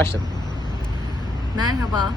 Başladım. Merhaba.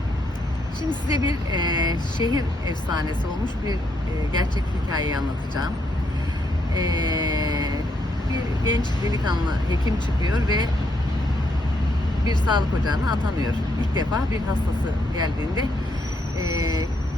Şimdi size bir e, şehir efsanesi olmuş bir e, gerçek hikayeyi anlatacağım. E, bir genç delikanlı hekim çıkıyor ve bir sağlık ocağına atanıyor. İlk defa bir hastası geldiğinde e,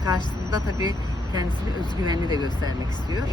karşısında tabii kendisini özgüvenli de göstermek istiyor.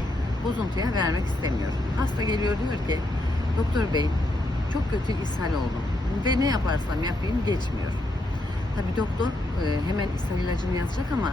Bozuntuya vermek istemiyor. Hasta geliyor diyor ki doktor bey çok kötü ishal oldum ve ne yaparsam yapayım geçmiyor. Tabii doktor e, hemen ishal ilacını yazacak ama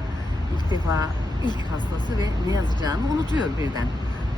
ilk defa ilk hastası ve ne yazacağını unutuyor birden.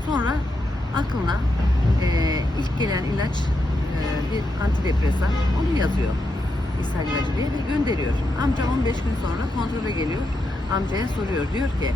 Sonra aklına e, ilk gelen ilaç e, bir antidepresan onu yazıyor. ishal ilacı diye ve gönderiyor. Amca 15 gün sonra kontrole geliyor. Amcaya soruyor. Diyor ki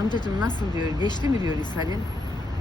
amcacım nasıl diyor geçti mi diyor ishalin.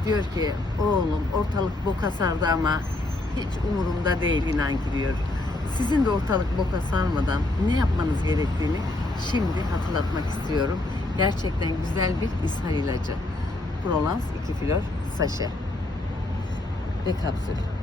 Diyor ki oğlum ortalık boka sardı ama hiç umurumda değil inan ki diyor. Sizin de ortalık boka sarmadan ne yapmanız gerektiğini şimdi hatırlatmak istiyorum. Gerçekten güzel bir ishal ilacı. Provence 2 flor saşe ve kapsül.